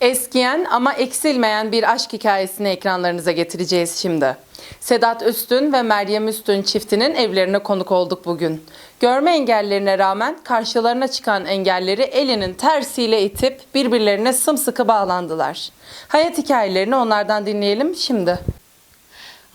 Eskiyen ama eksilmeyen bir aşk hikayesini ekranlarınıza getireceğiz şimdi. Sedat Üstün ve Meryem Üstün çiftinin evlerine konuk olduk bugün. Görme engellerine rağmen karşılarına çıkan engelleri elinin tersiyle itip birbirlerine sımsıkı bağlandılar. Hayat hikayelerini onlardan dinleyelim şimdi.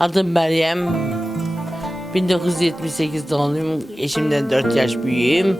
Adım Meryem. 1978 doğumluyum. Eşimden 4 yaş büyüğüm.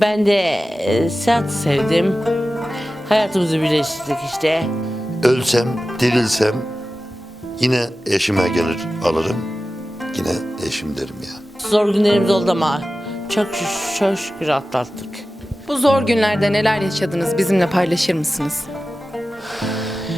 Ben de e, Sedat'ı sevdim. Hayatımızı birleştirdik işte. Ölsem, dirilsem yine eşime gelir alırım. Yine eşim derim ya. Zor günlerimiz oldu ama çok, çok şükür atlattık. Bu zor günlerde neler yaşadınız bizimle paylaşır mısınız?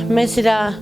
Mesela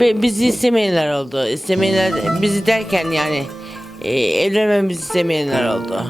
bizi istemeyenler oldu. İstemeyenler bizi derken yani e, evlenmemizi istemeyenler oldu.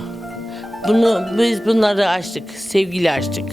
Bunu biz bunları açtık, sevgiyle açtık.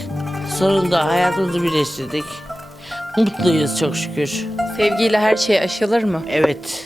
Sonunda hayatımızı birleştirdik. Mutluyuz çok şükür. Sevgiyle her şey aşılır mı? Evet.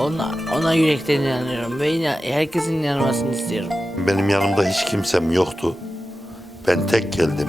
Ona ona yürekten inanıyorum ve inan- herkesin inanmasını istiyorum. Benim yanımda hiç kimsem yoktu. Ben tek geldim.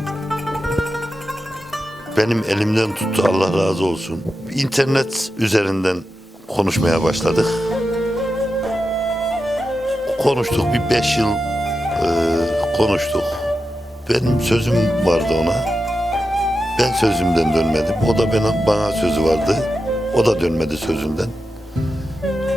Benim elimden tuttu Allah razı olsun. İnternet üzerinden konuşmaya başladık. Konuştuk bir beş yıl e, konuştuk. Benim sözüm vardı ona. Ben sözümden dönmedim. O da bana, bana sözü vardı. O da dönmedi sözünden.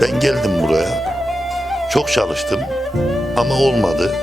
Ben geldim buraya. Çok çalıştım ama olmadı.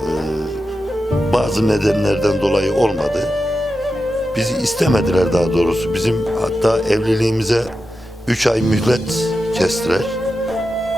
Ee, bazı nedenlerden dolayı olmadı. Bizi istemediler daha doğrusu. Bizim hatta evliliğimize üç ay mühlet kestiler.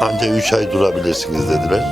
Anca üç ay durabilirsiniz dediler.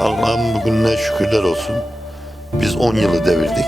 Allah'ım bugününe şükürler olsun. Biz on yılı devirdik.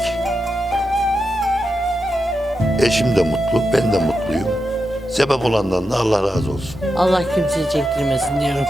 Eşim de mutlu, ben de mutluyum. Sebep olandan da Allah razı olsun. Allah kimseyi çektirmesin diyorum.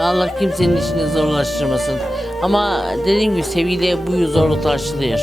Allah kimsenin işini zorlaştırmasın. Ama dediğim gibi sevgiyle bu zorluklar aşılıyor.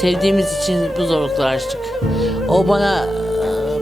Sevdiğimiz için bu zorlukları açtık. O bana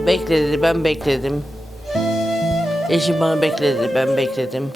e, bekledi, ben bekledim. Eşim bana bekledi, ben bekledim.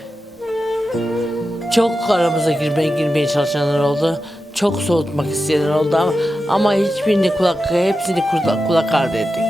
Çok aramıza girmeye girmeye çalışanlar oldu. Çok soğutmak isteyenler oldu ama, ama hiçbirini kulak, hepsini kulak, kulak ardı ettik.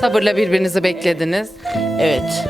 Sabırla birbirinizi beklediniz. Evet,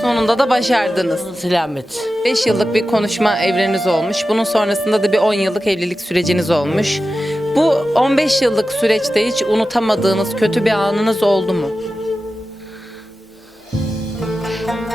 Sonunda da başardınız. selamet. 5 yıllık bir konuşma evreniz olmuş. Bunun sonrasında da bir 10 yıllık evlilik süreciniz olmuş. Bu 15 yıllık süreçte hiç unutamadığınız kötü bir anınız oldu mu?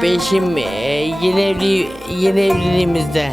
Benim e, yeni evli yeni evliliğimizde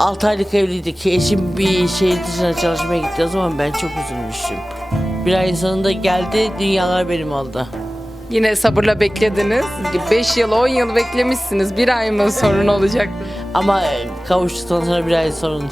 6 aylık evliydik. Eşim bir şehir dışına çalışmaya gitti o zaman ben çok üzülmüştüm. Bir ayın sonunda geldi, dünyalar benim oldu. Yine sabırla beklediniz. 5 yıl 10 yıl beklemişsiniz. Bir ay mı sorun olacaktı? Ama e, kavuştuktan sonra bir ay sonra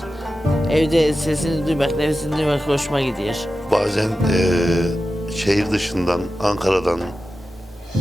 evde sesini duymak, nefesini duymak hoşuma gidiyor. Bazen eee, şehir dışından, Ankara'dan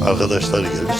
arkadaşlar gelir.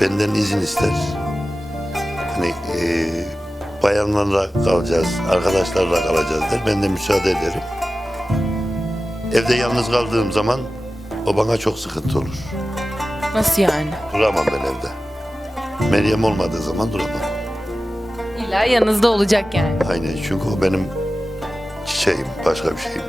Benden izin ister. Hani eee, bayanlarla kalacağız, arkadaşlarla kalacağız der. Ben de müsaade ederim. Evde yalnız kaldığım zaman o bana çok sıkıntı olur. Nasıl yani? Duramam ben evde. Meryem olmadığı zaman duramam. İlla yanınızda olacak yani. Aynen çünkü o benim çiçeğim, başka bir şeyim.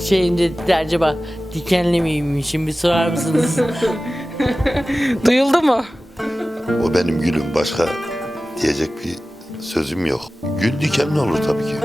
Şeyinde de acaba dikenli miymişim bir sorar mısınız? Duyuldu mu? O benim gülüm. Başka diyecek bir sözüm yok. Gül dikenli olur tabii ki.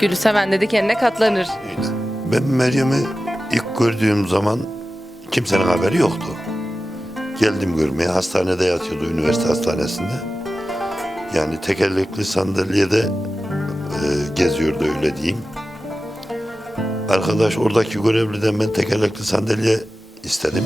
Gülü seven de dikenine katlanır. Öyle. Ben Meryem'i ilk gördüğüm zaman kimsenin haberi yoktu. Geldim görmeye. Hastanede yatıyordu üniversite hastanesinde. Yani tekerlekli sandalyede e, geziyordu öyle diyeyim. Arkadaş oradaki görevliden ben tekerlekli sandalye istedim.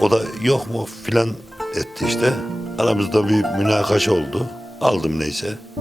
O da yok mu filan etti işte. Aramızda bir münakaşa oldu. Aldım neyse. Ee,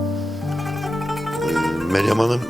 Meryem Hanım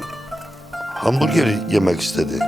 hamburger yemek istedi.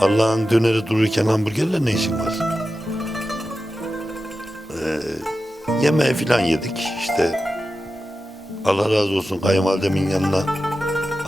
Allah'ın döneri dururken hamburgerle ne işin var? Ee, yemeği filan yedik işte. Allah razı olsun kayınvalidemin yanına,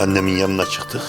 annemin yanına çıktık.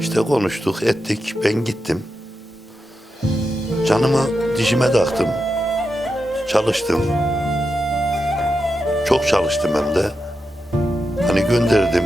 İşte konuştuk, ettik. Ben gittim. Canımı dişime taktım. Çalıştım. Çok çalıştım hem de. Hani gönderdim.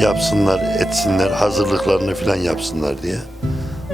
yapsınlar, etsinler, hazırlıklarını falan yapsınlar diye.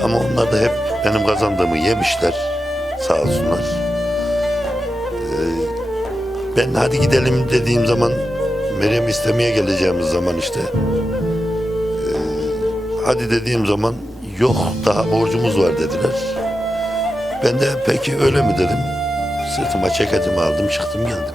Ama onlar da hep benim kazandığımı yemişler. Sağ olsunlar. Ee, ben hadi gidelim dediğim zaman Meryem istemeye geleceğimiz zaman işte ee, hadi dediğim zaman yok daha borcumuz var dediler. Ben de peki öyle mi dedim. Sırtıma ceketimi aldım çıktım geldim.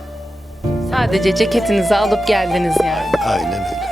Sadece ceketinizi alıp geldiniz yani. Aynen öyle.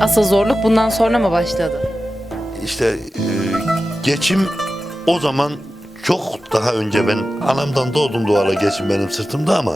Asıl zorluk bundan sonra mı başladı? İşte e, geçim o zaman çok daha önce ben anamdan doğdum doğala geçim benim sırtımda ama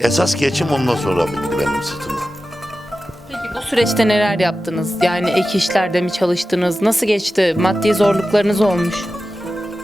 esas geçim ondan sonra bindi benim sırtımda. Peki bu süreçte neler yaptınız? Yani ek işlerde mi çalıştınız? Nasıl geçti? Maddi zorluklarınız olmuş.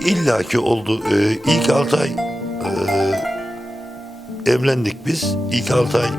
İlla ki oldu. E, ilk altı ay e, evlendik biz. İlk altı ay e,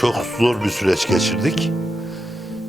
çok zor bir süreç geçirdik.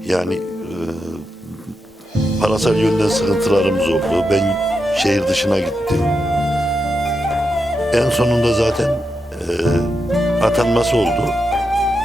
Yani e, parasal yönden sıkıntılarımız oldu. Ben şehir dışına gittim. En sonunda zaten e, atanması oldu.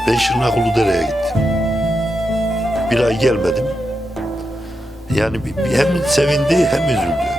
Ben Şırnak Uludere'ye gittim. Bir ay gelmedim. Yani hem sevindi hem üzüldü.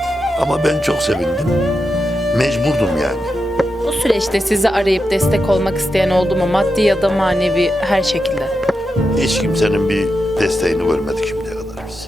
Ama ben çok sevindim. Mecburdum yani. Bu süreçte sizi arayıp destek olmak isteyen oldu mu? Maddi ya da manevi her şekilde. Hiç kimsenin bir desteğini görmedik şimdiye kadar biz.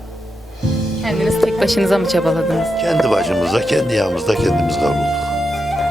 Kendiniz tek başınıza mı çabaladınız? Kendi başımıza, kendi yağımızda kendimiz kavrulduk.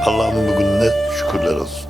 Allah'ımın bugününe şükürler olsun.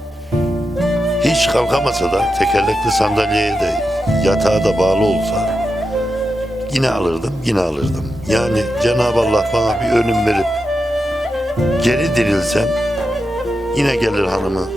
Hiç kalkamasa da tekerlekli sandalyeye de yatağa da bağlı olsa yine alırdım, yine alırdım. Yani Cenab-ı Allah bana bir önüm verip geri dirilsem yine gelir hanımı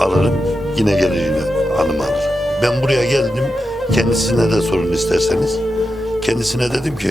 alırım, yine gelir yine hanımı alırım. Ben buraya geldim, kendisine de sorun isterseniz. Kendisine dedim ki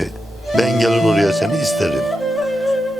ben gelir oraya seni isterim.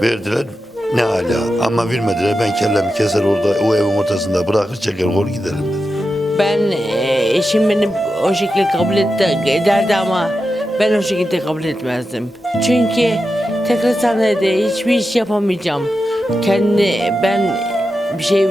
Verdiler ne hala ama vermediler ben kellemi keser orada o evin ortasında bırakır çeker kor giderim dedim. Ben e, eşim beni o şekilde kabul etti, ederdi ama ben o şekilde kabul etmezdim. Çünkü tekrar sahnede hiçbir iş yapamayacağım. Kendi ben bir şey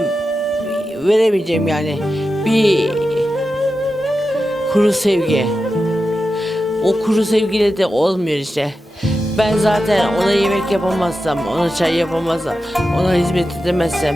veremeyeceğim yani. Bir kuru sevgi. O kuru sevgiyle de olmuyor işte. Ben zaten ona yemek yapamazsam, ona çay yapamazsam, ona hizmet edemezsem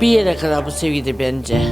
bir yere kadar bu sevgidir bence.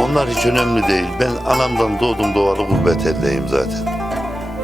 Onlar hiç önemli değil. Ben anamdan doğdum doğalı gurbet eldeyim zaten.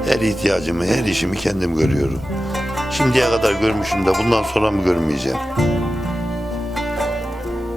Her ihtiyacımı, her işimi kendim görüyorum. Şimdiye kadar görmüşüm de bundan sonra mı görmeyeceğim?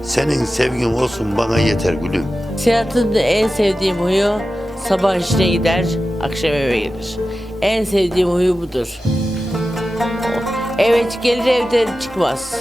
Senin sevgin olsun bana yeter gülüm. Seyahatin en sevdiğim huyu sabah işine gider, akşam eve gelir. En sevdiğim huyu budur. Eve gelir evden çıkmaz.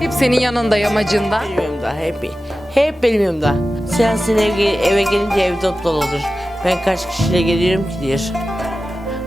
Hep senin yanında yamacında. Benim yanımda hep hep benim yanımda. Seyahatin eve, eve gelince ev dop dolu olur. Ben kaç kişiyle geliyorum ki diyor.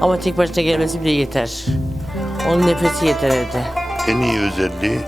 Ama tek başına gelmesi bile yeter. Onun nefesi yeter evde. En iyi özelliği,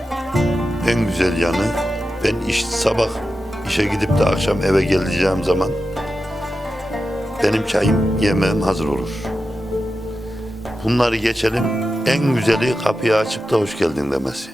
en güzel yanı ben iş sabah işe gidip de akşam eve geleceğim zaman benim çayım, yemeğim hazır olur. Bunları geçelim. En güzeli kapıyı açıp da hoş geldin demesi.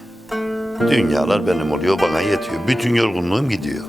Dünyalar benim oluyor, bana yetiyor. Bütün yorgunluğum gidiyor.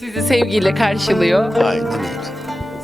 Sizi sevgiyle karşılıyor. Aynen öyle.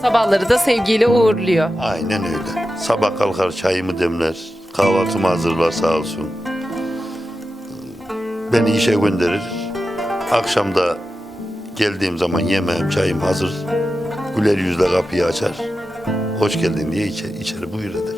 Sabahları da sevgiyle uğurluyor. Aynen öyle. Sabah kalkar çayımı demler, kahvaltımı hazırlar sağ olsun. Beni işe gönderir. Akşam da geldiğim zaman yemeğim, çayım hazır. Güler yüzle kapıyı açar. Hoş geldin diye içeri, içeri buyur eder.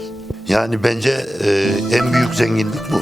Yani bence e, en büyük zenginlik bu.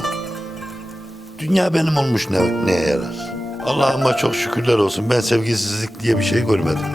Dünya benim olmuş ne, neye yarar? Allah'ıma çok şükürler olsun. Ben sevgisizlik diye bir şey görmedim.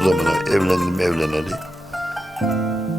Bu zamana evlendim evleneli.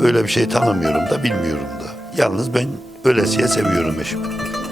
Öyle bir şey tanımıyorum da bilmiyorum da. Yalnız ben öylesiye seviyorum eşimi.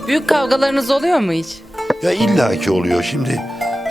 Büyük kavgalarınız oluyor mu hiç? Ya illaki oluyor şimdi.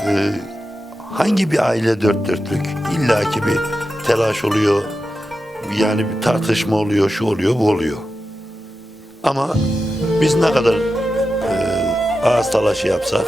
e, hangi bir aile dört dörtlük? illaki bir telaş oluyor. Yani bir tartışma oluyor, şu oluyor, bu oluyor. Ama biz ne kadar e, ağız talaşı yapsak,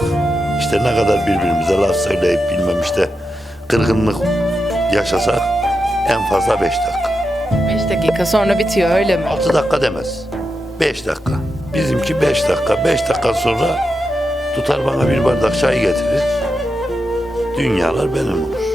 işte ne kadar birbirimize laf söyleyip bilmem işte kırgınlık yaşasak en fazla beş dakika. 5 dakika sonra bitiyor öyle mi? 6 dakika demez. 5 dakika. Bizimki 5 dakika. 5 dakika sonra tutar bana bir bardak çay getirir. Dünyalar benim olur.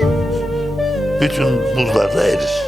Bütün buzlar da erir.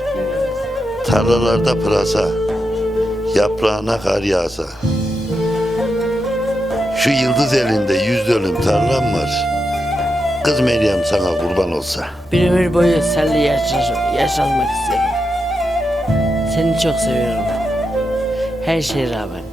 Tarlalarda pırasa, yaprağına kar yağsa. Şu yıldız elinde yüz dönüm tarlam var. Kız Meryem sana kurban olsa. Bir ömür boyu seninle yaşa- yaşanmak isterim. Seni çok seviyorum. Her şeye rağmen.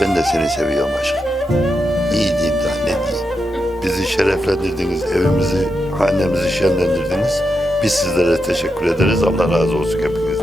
Ben de seni seviyorum aşkım. İyi diyeyim daha ne diyeyim. Bizi şereflendirdiniz, evimizi, hanemizi şenlendirdiniz. Biz sizlere teşekkür ederiz. Allah razı olsun hepinizden.